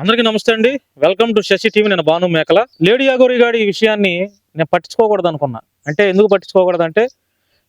అందరికీ నమస్తే అండి. వెల్కమ్ టు శశి టీవీ నేను భాను మేకల. లేడీ అగోరి గారి ఈ విషయాన్ని నేను పట్టించుకోకూడదు అనుకున్నా. అంటే ఎందుకు పట్టించుకోకూడదు అంటే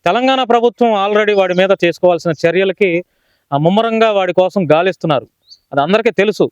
తెలంగాణ ప్రభుత్వం ఆల్రెడీ వాడి మీద చేసుకోవాల్సిన చర్యలకి ఆ ముమ్మరంగా వాడి కోసం గాలిస్తున్నారు. అది అందరికీ తెలుసు.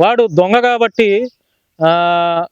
వాడు దొంగ కాబట్టి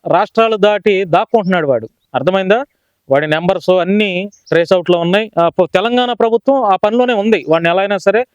రాష్ట్రాలు దాటి దాక్కుంటున్నాడు వాడు. అర్థమైందా? వాడి నెంబర్స్ అన్నీ ట్రేస్ అవుట్లో ఉన్నాయి. ఆ, తెలంగాణ ప్రభుత్వం ఆ పనిలోనే ఉంది. వాడిని ఎలా అయినా సరే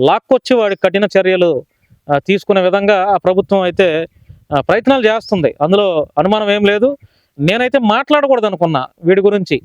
లాక్కొచ్చి వాడికి కఠిన చర్యలు తీసుకునే విధంగా ఆ ప్రభుత్వం అయితే ప్రయత్నాలు చేస్తుంది. అందులో అనుమానం ఏం లేదు. నేనైతే మాట్లాడకూడదు అనుకున్నా వీడి గురించి.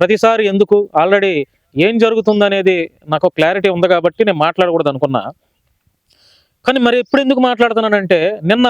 ప్రతిసారి ఎందుకు? ఆల్రెడీ ఏం జరుగుతుందనేది నాకు క్లారిటీ ఉంది కాబట్టి నేను మాట్లాడకూడదు అనుకున్నా కానీ మరి ఎప్పుడు ఎందుకు మాట్లాడుతున్నానంటే నిన్న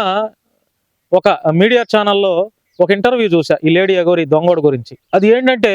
ఒక మీడియా ఛానల్లో ఒక ఇంటర్వ్యూ చూసా ఈ లేడీ అగోరి దొంగోడు గురించి. అది ఏంటంటే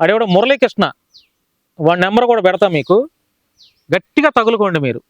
ఆడెవడో మురళీకృష్ణ. వాడి నెంబర్ కూడా పెడతా మీకు. గట్టిగా తగులుకోండి మీరు.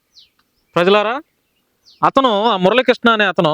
ప్రజలారా అతను ఆ మురళీకృష్ణ అనే అతను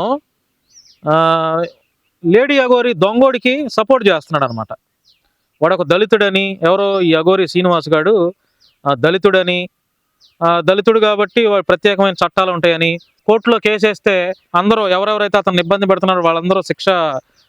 లేడీ అగోరి దొంగోడికి సపోర్ట్ చేస్తున్నాడు అనమాట వాడు ఒక దళితుడని ఎవరో ఈ అగోరి శ్రీనివాస్ గారు దళితుడని దళితుడు కాబట్టి వాడు ప్రత్యేకమైన చట్టాలు ఉంటాయని కోర్టులో కేసేస్తే అందరూ ఎవరెవరైతే అతను ఇబ్బంది పెడుతున్నారో వాళ్ళందరూ శిక్ష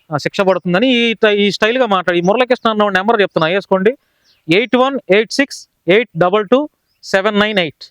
శిక్ష పడుతుందని ఈ ఈ స్టైల్గా మాట్లాడి ఈ మురళీకృష్ణ అన్న నెంబర్ చెప్తున్నా వేసుకోండి eight one eight six eight double two seven nine eight.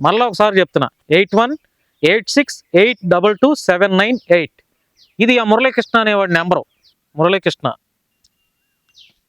మళ్ళీ ఒకసారి చెప్తున్నా. Eight one eight six eight double two seven nine eight. ఇది ఆ మురళీకృష్ణ అనేవాడి నెంబరు. మురళీకృష్ణ.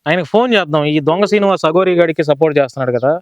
ఆయనకు ఫోన్ చేద్దాం. ఈ దొంగ శ్రీనివాస్ అగోరి గాడికి సపోర్ట్ చేస్తున్నాడు కదా.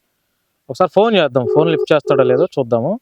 ఒకసారి ఫోన్ చేద్దాం. ఫోన్ లిఫ్ట్ చేస్తాడో లేదో చూద్దాము.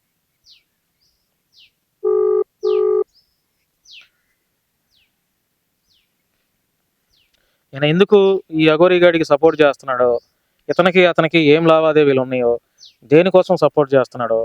ఈయన ఎందుకు ఈ అగోరి గాడికి సపోర్ట్ చేస్తున్నాడో ఇతనికి అతనికి ఏం లావాదేవీలు ఉన్నాయో దేనికోసం సపోర్ట్ చేస్తున్నాడో.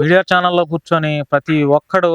మీడియా ఛానల్లో కూర్చొని ప్రతి ఒక్కడు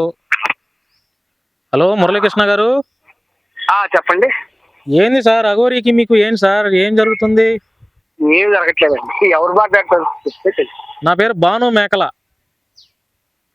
హలో మురళీకృష్ణ గారు? చెప్పండి. ఏంది సార్ అగోరికి మీకు ఏంటి సార్ ఏం జరుగుతుంది? ఏం జరగట్లేదండి. ఎవరు మాట్లాడతారు. నా పేరు భాను మేకల.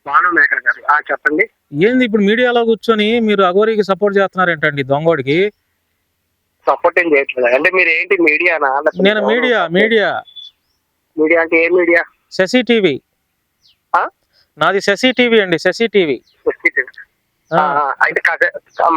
గారు. చెప్పండి. ఏంది ఇప్పుడు మీడియాలో కూర్చొని మీరు అగోరికి సపోర్ట్ చేస్తున్నారు ఏంటండి దొంగోడికి? సపోర్ట్ ఏం చేయట్లేదు? అంటే మీరు ఏంటి మీడియానా నేను మీడియా మీడియా. మీడియా అంటే ఏ మీడియా? శశి టీవీ? నాది శశి టీవీ అండి శశి టీవీ. అయితే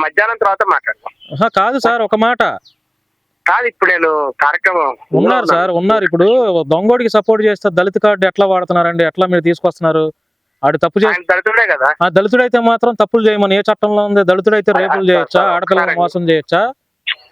మధ్యాహ్నం తర్వాత మాట్లాడదాం. కాదు సార్ ఒక మాట. కాదు ఇప్పుడు నేను కార్యక్రమం ఉన్నారు సార్ ఉన్నారు. ఇప్పుడు దొంగోడికి సపోర్ట్ చేస్తే దళిత కార్డు ఎట్లా వాడుతున్నారండి? ఎట్లా మీరు తీసుకొస్తున్నారు? ఆడు తప్పు దళితుడే కదా? ఆ దళితుడైతే మాత్రం తప్పులు చేయమని ఏ చట్టంలో ఉంది? దళితుడైతే రేపులు చేయొచ్చా? ఆడపిల్లలు మోసం చేయొచ్చా?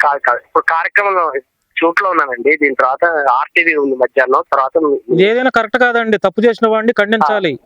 కాదు కాదు. ఇప్పుడు కార్యక్రమంలో షూట్లో ఉన్నానండి. దీని తర్వాత ఆర్టీవీ ఉంది మధ్యాహ్నం. తర్వాత ఏదైనా కరెక్ట్ కాదండి. తప్పు చేసిన వాడిని ఖండించాలి.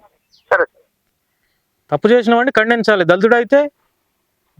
సరే తప్పు చేసిన వాడిని ఖండించాలి. దళితుడైతే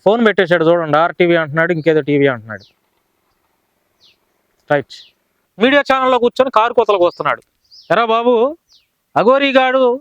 ఫోన్ పెట్టేశాడు చూడండి. ఆర్టీవీ అంటున్నాడు ఇంకేదో టీవీ అంటున్నాడు. రైట్ మీడియా ఛానల్లో కూర్చొని కారు కోతలకు వస్తున్నాడు. ఎరా బాబు అగోరీగాడు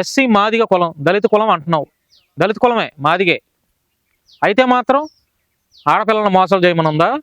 ఎస్సీ మాదిగ కులం దళిత కులం అంటున్నావు. దళిత కులమే మాదిగే. అయితే మాత్రం ఆడపిల్లలను మోసం చేయమనుందా?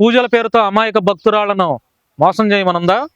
పూజల పేరుతో అమాయక భక్తురాళ్ళను మోసం చేయమనుందా?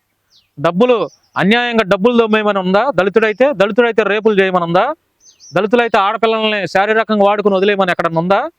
డబ్బులు అన్యాయంగా డబ్బులు దొమ్మేయమని ఉందా దళితుడైతే దళితుడైతే రేపులు చేయమనుందా? దళితులైతే ఆడపిల్లల్ని శారీరకంగా వాడుకుని వదిలేయమని ఎక్కడన్నా ఉందా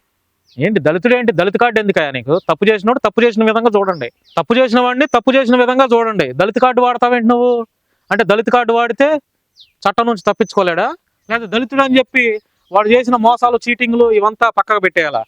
ఏంటి దళితుడేంటి? దళిత కార్డు ఎందుకయా నీకు? తప్పు చేసినోడు తప్పు చేసిన విధంగా చూడండి. తప్పు చేసిన వాడిని తప్పు చేసిన విధంగా చూడండి. దళిత కార్డు వాడతావేంటి నువ్వు? అంటే దళిత కార్డు వాడితే చట్టం నుంచి తప్పించుకోలేడా? లేదా దళితుడు అని చెప్పి వాడు చేసిన మోసాలు చీటింగ్లు ఇవంతా పక్కకు పెట్టేయాలా?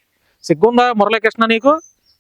సిగ్గుందా మురళీకృష్ణ నీకు?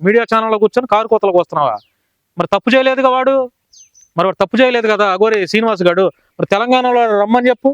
మీడియా ఛానల్లో కూర్చొని కారు కోతలకు వస్తున్నావా? మరి తప్పు చేయలేదుగా వాడు? మరి వాడు తప్పు చేయలేదు కదా? అగోరి శ్రీనివాస్ గారు మరి తెలంగాణలో రమ్మని చెప్పు.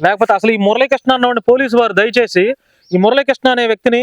లేకపోతే అసలు ఈ మురళీకృష్ణ అన్నవాడిని పోలీసు వారు దయచేసి ఈ మురళీకృష్ణ అనే వ్యక్తిని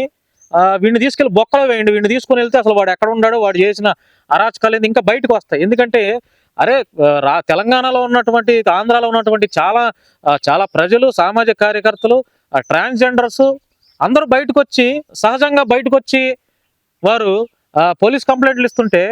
వీడిని తీసుకెళ్ళి బొక్కలో వేయండి. వీడిని తీసుకొని వెళ్తే అసలు వాడు ఎక్కడ ఉన్నాడో వాడు చేసిన అరాచకాలు ఇంకా బయటకు వస్తాయి. ఎందుకంటే అరే రా తెలంగాణలో ఉన్నటువంటి ఆంధ్రాలో ఉన్నటువంటి చాలా చాలా ప్రజలు సామాజిక కార్యకర్తలు ట్రాన్స్జెండర్స్ అందరూ బయటకు వచ్చి సహజంగా బయటకు వచ్చి వారు పోలీస్ కంప్లైంట్లు ఇస్తుంటే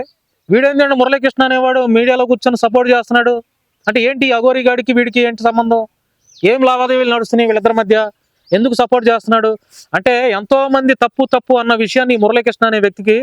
వీడేందండి మురళీకృష్ణ అనేవాడు? మీడియాలో కూర్చొని సపోర్ట్ చేస్తున్నాడు. అంటే ఏంటి అఘోరి గాడికి వీడికి ఏంటి సంబంధం? ఏం లావాదేవీలు నడుస్తున్నాయి వీళ్ళిద్దరి మధ్య? ఎందుకు సపోర్ట్ చేస్తున్నాడు? అంటే ఎంతోమంది తప్పు తప్పు అన్న విషయాన్ని మురళీకృష్ణ అనే వ్యక్తికి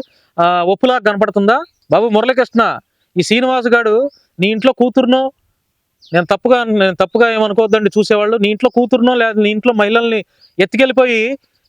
ఒప్పులా కనపడుతుందా? బాబు మురళీకృష్ణ ఈ శ్రీనివాస్ గారు నీ ఇంట్లో కూతురునో? నేను తప్పుగా నేను తప్పుగా ఏమనుకోవద్దండి చూసేవాళ్ళు. నీ ఇంట్లో కూతురునో లేదా నీ ఇంట్లో మహిళల్ని ఎత్తుకెళ్ళిపోయి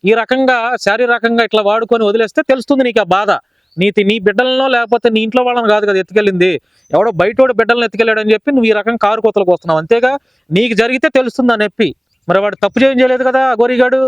ఈ రకంగా శారీరకంగా ఇట్లా వాడుకొని వదిలేస్తే తెలుస్తుంది నీకు ఆ బాధ. నీతి నీ బిడ్డలనో లేకపోతే నీ ఇంట్లో వాళ్ళని కాదు కదా ఎత్తుకెళ్ళింది. ఎవడో బయటోడు బిడ్డలను ఎత్తుకెళ్ళాడని చెప్పి నువ్వు ఈ రకం కారు కోతలకు వస్తున్నావు. అంతేగా నీకు జరిగితే తెలుస్తుంది ఆ నొప్పి? మరి వాడు తప్పు చేయం చేయలేదు కదా ఆ గోరిగాడు?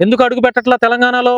ఎందుకు అడుగు పెట్టట్లా తెలంగాణలో?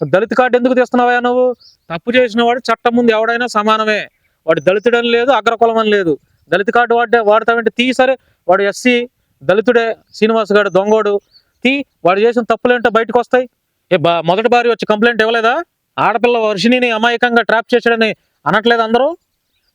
దళిత కార్డు ఎందుకు తీస్తున్నావా నువ్వు? తప్పు చేసిన వాడు చట్టం ముందు ఎవడైనా సమానమే. వాడు దళితుడని లేదు అగ్రకులం అని లేదు. దళిత కార్డు వాడే వాడతామంటే తీ సరే. వాడు ఎస్సీ దళితుడే శ్రీనివాస్ గారు దొంగోడు. తీ వాడు చేసిన తప్పులేంటో బయటకు వస్తాయి ఏ బా మొదటి బారి వచ్చి కంప్లైంట్ ఇవ్వలేదా? ఆడపిల్ల వర్షిణిని అమాయకంగా ట్రాప్ చేశాడని అనట్లేదు అందరూ?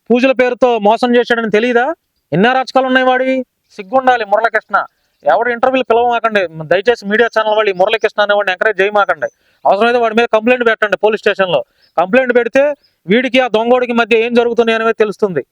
పూజల పేరుతో మోసం చేశాడని తెలియదా ఎన్నో రాజకాలు ఉన్నాయి వాడివి? సిగ్గుండాలి మురళకృష్ణ. ఎవడు ఇంటర్వ్యూలు పిలవమాకండి. దయచేసి మీడియా ఛానల్ వాళ్ళు ఈ మురళీకృష్ణ అనేవాడిని ఎంకరేజ్ చేయమాకండి. అవసరమైతే వాడి మీద కంప్లైంట్ పెట్టండి పోలీస్ స్టేషన్లో కంప్లైంట్ పెడితే వీడికి ఆ దొంగోడికి మధ్య ఏం జరుగుతుంది అనేది తెలుస్తుంది.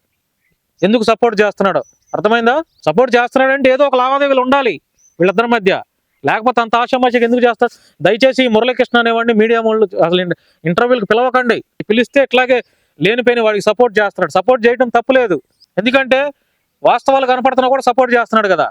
ఎందుకు సపోర్ట్ చేస్తున్నాడు? అర్థమైందా? సపోర్ట్ చేస్తున్నాడంటే ఏదో ఒక లావాదేవీలు ఉండాలి వీళ్ళిద్దరి మధ్య. లేకపోతే అంత ఆశామాషకి ఎందుకు చేస్తారు? దయచేసి ఈ మురళీకృష్ణ అనేవాడిని మీడియా వాళ్ళు అసలు ఇంటర్వ్యూలకు పిలవకండి. పిలిస్తే ఇట్లాగే లేనిపోయిన వాడికి సపోర్ట్ చేస్తున్నాడు. సపోర్ట్ చేయడం తప్పులేదు ఎందుకంటే వాస్తవాలు కనపడుతున్నా కూడా సపోర్ట్ చేస్తున్నాడు కదా.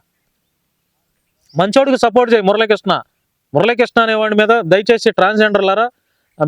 మంచోడికి సపోర్ట్ చేయి మురళీకృష్ణ. మురళీకృష్ణ అనేవాడి మీద దయచేసి ట్రాన్స్జెండర్లారా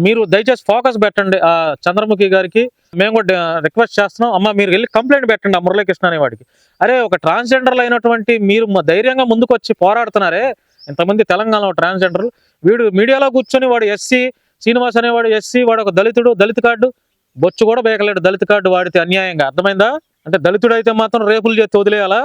మీరు దయచేసి ఫోకస్ పెట్టండి ఆ చంద్రముఖి గారికి. మేము కూడా రిక్వెస్ట్ చేస్తున్నాం. అమ్మ మీరు వెళ్ళి కంప్లైంట్ పెట్టండి ఆ మురళీకృష్ణ అనేవాడికి. అరే ఒక ట్రాన్స్జెండర్లు అయినటువంటి మీరు ధైర్యంగా ముందుకు వచ్చి పోరాడుతున్నారే. ఇంతమంది తెలంగాణలో ట్రాన్స్జెండర్లు. వీడు మీడియాలో కూర్చొని వాడు ఎస్సీ శ్రీనివాస్ అనేవాడు ఎస్సీ వాడు ఒక దళితుడు దళిత కార్డు. బొచ్చు కూడా బేకలేడు దళిత కార్డు వాడితే అన్యాయంగా. అర్థమైందా? అంటే దళితుడు అయితే మాత్రం రేపులు చేస్తే వదిలేయాలా?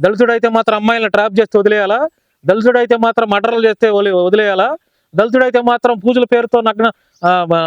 దళితుడు అయితే మాత్రం అమ్మాయిలను ట్రాప్ చేస్తే వదిలేయాలా? దళితుడు అయితే మాత్రం మర్డర్లు చేస్తే వదిలే- వదిలేయాలా? దళితుడు అయితే మాత్రం పూజల పేరుతో నగ్న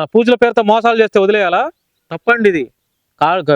పూజల పేరుతో మోసాలు చేస్తే వదిలేయాలా? తప్పండి ఇది.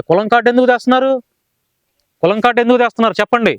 కులం కార్డు ఎందుకు తెస్తున్నారు? కులం కార్డు ఎందుకు తెస్తున్నారు? చెప్పండి.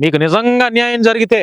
మీకు నిజంగా అన్యాయం జరిగితే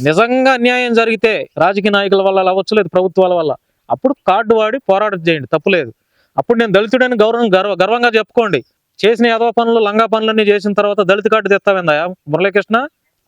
నిజంగా అన్యాయం జరిగితే రాజకీయ నాయకుల వల్ల అవ్వచ్చు లేదు ప్రభుత్వాల వల్ల. అప్పుడు కార్డు వాడి పోరాటం చేయండి తప్పులేదు అప్పుడు నేను దళితుడని గౌరవం గర్వ గర్వంగా చెప్పుకోండి. చేసిన యాదవ పనులు లంగా పనులన్నీ చేసిన తర్వాత దళిత కార్డు తెస్తావిందా మురళీకృష్ణ?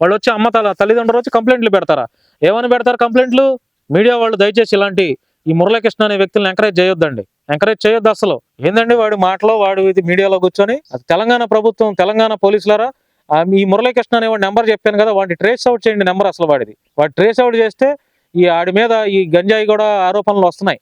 వాళ్ళు వచ్చి అమ్మ తల తల్లిదండ్రులు వచ్చి కంప్లైంట్లు పెడతారా? ఏమని పెడతారు కంప్లైంట్లు? మీడియా వాళ్ళు దయచేసి ఇలాంటి ఈ మురళీకృష్ణ అనే వ్యక్తులను ఎంకరేజ్ చేయొద్దండి. ఎంకరేజ్ చేయొద్దు అసలు. ఏందండి వాడి మాటలో వాడు ఇది మీడియాలో కూర్చొని? అది తెలంగాణ ప్రభుత్వం తెలంగాణ పోలీసులారా? ఈ మురళీకృష్ణ అనే వాడి నెంబర్ చెప్పాను కదా వాడిని ట్రేస్ అవుట్ చేయండి నెంబర్ అసలు వాడిది. వాడు ట్రేస్ అవుట్ చేస్తే ఈ ఆడి మీద ఈ గంజాయి కూడా ఆరోపణలు వస్తున్నాయి.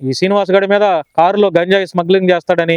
ఈ శ్రీనివాస్ గడి మీద కారులో గంజాయి స్మగ్లింగ్ చేస్తాడని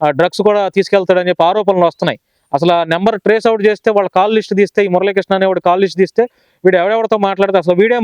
ఆ డ్రగ్స్ కూడా తీసుకెళ్తాడని చెప్పి ఆరోపణలు వస్తున్నాయి. అసలు ఆ నెంబర్ ట్రేస్ అవుట్ చేస్తే వాళ్ళ కాల్ లిస్ట్ తీస్తే ఈ మురళీకృష్ణ అనేవాడు కాల్ లిస్ట్ తీస్తే వీడు ఎవడెవడితో మాట్లాడితే అసలు వీడే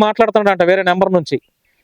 అంట వేరే నెంబర్ నుంచి.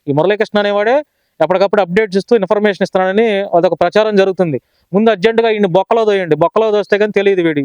ఈ మురళీకృష్ణ అనేవాడే ఎప్పటికప్పుడు అప్డేట్స్ ఇస్తూ ఇన్ఫర్మేషన్ ఇస్తున్నాడని అదొక ప్రచారం జరుగుతుంది. ముందు అర్జెంటుగా ఈయన బొక్కలో దోయండి బొక్కలో దోస్తే కానీ తెలియదు వీడి.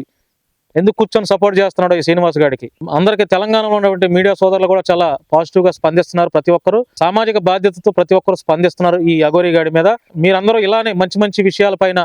ఎందుకు కూర్చొని సపోర్ట్ చేస్తున్నాడు ఈ శ్రీనివాస్ గారికి అందరికీ తెలంగాణలో ఉన్నటువంటి మీడియా సోదరులు కూడా చాలా పాజిటివ్గా స్పందిస్తున్నారు ప్రతి ఒక్కరు. సామాజిక బాధ్యతతో ప్రతి ఒక్కరు స్పందిస్తున్నారు ఈ అఘోరి గాడి మీద. మీరందరూ ఇలానే మంచి మంచి విషయాలపైన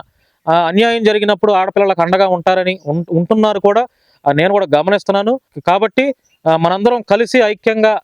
అన్యాయం జరిగినప్పుడు ఆడపిల్లలకు అండగా ఉంటారని ఉం- ఉంటున్నారు కూడా. నేను కూడా గమనిస్తున్నాను. కాబట్టి మనందరం కలిసి ఐక్యంగా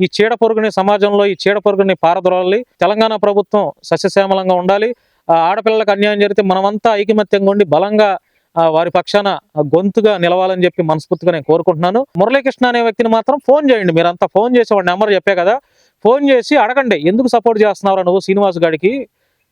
ఈ చీడ పొరుగుని సమాజంలో ఈ చీడ పొరుగుని పారదొరాలి తెలంగాణ ప్రభుత్వం సస్యశ్యామలంగా ఉండాలి. ఆ, ఆడపిల్లలకు అన్యాయం జరిగితే మనమంతా ఐకమత్యంగా ఉండి బలంగా వారి పక్షాన గొంతుగా నిలవాలని చెప్పి మనస్ఫూర్తిగా నేను కోరుకుంటున్నాను. మురళీకృష్ణ అనే వ్యక్తిని మాత్రం ఫోన్ చేయండి. మీరంతా ఫోన్ చేసి వాడి నెంబర్ చెప్పే కదా. ఫోన్ చేసి అడగండి. ఎందుకు సపోర్ట్ చేస్తున్నావు నువ్వు శ్రీనివాస్ గారికి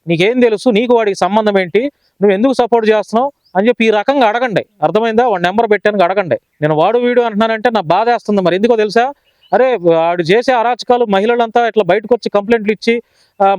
నీకేం తెలుసు? నీకు వాడికి సంబంధం ఏంటి? నువ్వు ఎందుకు సపోర్ట్ చేస్తున్నావు? అని చెప్పి ఈ రకంగా అడగండి. అర్థమైందా? వాడి నెంబర్ పెట్టాను అడగండి. నేను వాడు వీడు అంటున్నానంటే నా బాధ వేస్తుంది మరి. ఎందుకో తెలుసా? అరే వాడు చేసే అరాచకాలు మహిళలంతా ఇట్లా బయటకు వచ్చి కంప్లైంట్లు ఇచ్చి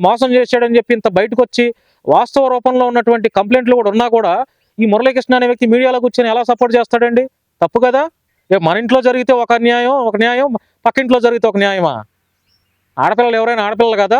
మోసం చేశాడని చెప్పి ఇంత బయటకు వచ్చి వాస్తవ రూపంలో ఉన్నటువంటి కంప్లైంట్లు కూడా ఉన్నా కూడా ఈ మురళీకృష్ణ అనే వ్యక్తి మీడియాలో కూర్చొని ఎలా సపోర్ట్ చేస్తాడండి? తప్పు కదా? మన ఇంట్లో జరిగితే ఒక న్యాయం ఒక న్యాయం పక్కింట్లో జరిగితే ఒక న్యాయమా? ఆడపిల్లలు ఎవరైనా ఆడపిల్లలు కదా?